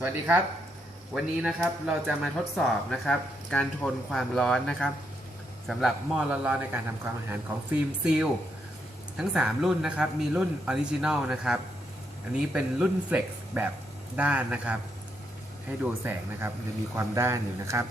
สวัสดีครับ วันนี้นะครับเราจะมาทดสอบนะครับ การทนความร้อนนะครับสำหรับหม้อร้อนๆในการทำความอาหารของฟิล์มซีลทั้ง 3 รุ่นนะครับ มีรุ่นออริจินอลนะครับ อันนี้เป็นรุ่น Flex แบบด้านนะครับ ให้ดูแสงนะครับจะมีความด้านอยู่นะครับ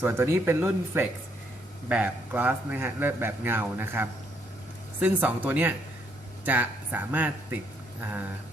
ส่วนตัวนี้เป็นรุ่น Flex แบบ gloss นะฮะเลิศแบบเงานะครับ ซึ่ง 2 ตัวเนี้ยจะสามารถติด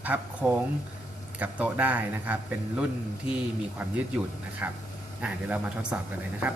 พับโค้ง กับโต๊ะได้นะครับ เป็นรุ่นที่มีความยืดหยุ่นนะครับเดี๋ยวเรามาทดสอบกันเลยนะครับ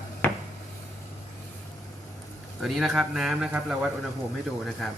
ตัวนี้นะครับน้ำนะครับ เราวัดอุณหภูมิให้ดูนะครับ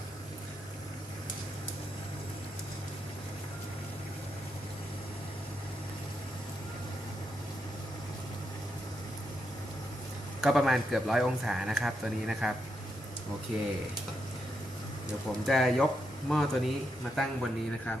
ก็ประมาณเกือบร้อยองศานะครับตัวนี้นะครับ โอเค เดี๋ยวผมจะยกหม้อตัวนี้มาตั้งบนนี้นะครับ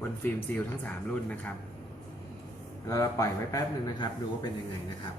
บนฟิล์มซีลทั้ง 3 รุ่นนะครับเราปล่อยไว้แป๊บหนึ่งนะครับ ดูว่าเป็นยังไงนะครับ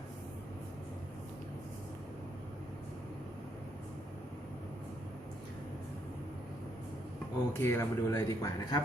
โอเคเรามาดูเลยดีกว่านะครับ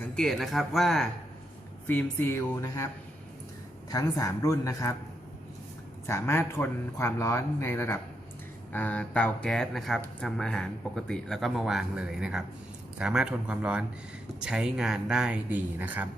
สังเกตนะครับว่าฟิล์มซีลนะครับ ทั้ง 3 รุ่นนะครับ สามารถทนความร้อนในระดับเตาแก๊สนะครับทำอาหารปกติแล้วก็มาวางเลยนะครับ สามารถทนความร้อนใช้งานได้ดีนะครับ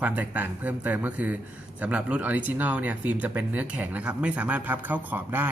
ความแตกต่างเพิ่มเติมก็คือสำหรับรุ่นออริจินอลเนี่ยฟิล์มจะเป็นเนื้อแข็งนะครับ ไม่สามารถพับเข้าขอบได้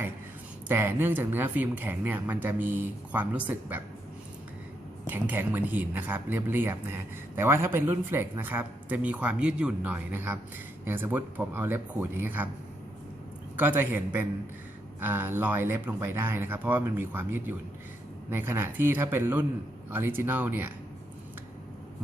แต่เนื่องจากเนื้อฟิล์มแข็งเนี่ยมันจะมีความรู้สึกแบบแข็งๆเหมือนหินนะครับเรียบๆนะฮะแต่ว่าถ้าเป็นรุ่นเฟล็กนะครับจะมีความยืดหยุ่นหน่อยนะครับ อย่างสมมติผมเอาเล็บขูดอย่างนี้ยครับ ก็จะเห็นเป็นอรอยเล็บลงไปได้นะครับ เพราะว่ามันมีความยืดหยุ่น ในขณะที่ถ้าเป็นรุ่นออริจินัลเนี่ย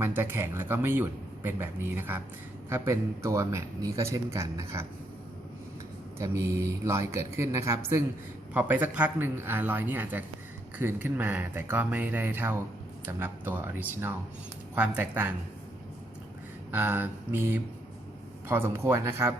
มันจะแข็งแล้วก็ไม่หยุ่นเป็นแบบนี้นะครับ ถ้าเป็นตัวแมทนี้ก็เช่นกันนะครับ จะมีรอยเกิดขึ้นนะครับ ซึ่งพอไปสักพักหนึ่งอรอยนี้อาจจะคืนขึ้นมา แต่ก็ไม่ได้เท่าสำหรับตัวออริจินัลความแตกต่างมีพอสมควรนะครับ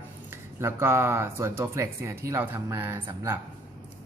แล้วก็ส่วนตัว Flex เนี่ยที่เราทำมาสำหรับ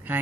ให้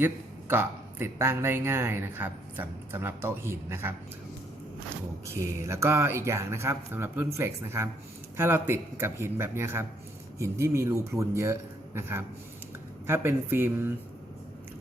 ยึดเกาะ ติดตั้งได้ง่ายนะครับสำสำหรับโต๊ะหินนะครับโอเค แล้วก็อีกอย่างนะครับสำหรับรุ่น Flex นะครับ ถ้าเราติดกับหินแบบนี้ครับ หินที่มีรูพรุนเยอะนะครับ ถ้าเป็นฟิล์ม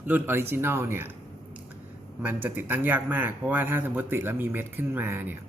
รุ่นออริจินอลเนี่ย มันจะติดตั้งยากมาก เพราะว่าถ้าสมมติติดแล้วมีเม็ดขึ้นมาเนี่ย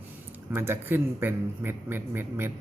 มันจะขึ้นเป็นเม็ดเม็ดเม็ดเม็ด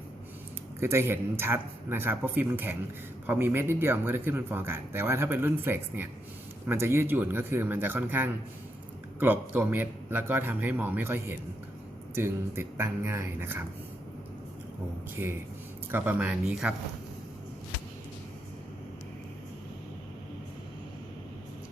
คือจะเห็นชัดนะครับ เพราะฟิล์มมันแข็ง พอมีเม็ดนิดเดียวมันก็จะขึ้นเป็นฟองอากาศแต่ว่าถ้าเป็นรุ่น Flex เนี่ย มันจะยืดหยุ่นก็คือมันจะค่อนข้างกลบตัวเม็ด แล้วก็ทำให้มองไม่ค่อยเห็น จึงติดตั้งง่ายนะครับโอเค ก็ประมาณนี้ครับ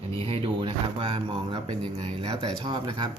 อันนี้ให้ดูนะครับว่ามองแล้วเป็นยังไงแล้วแต่ชอบนะครับ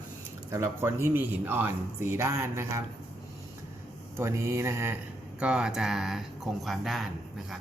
สำหรับคนที่มีหินอ่อนสีด้านนะครับ ตัวนี้นะฮะก็จะคงความด้านนะครับ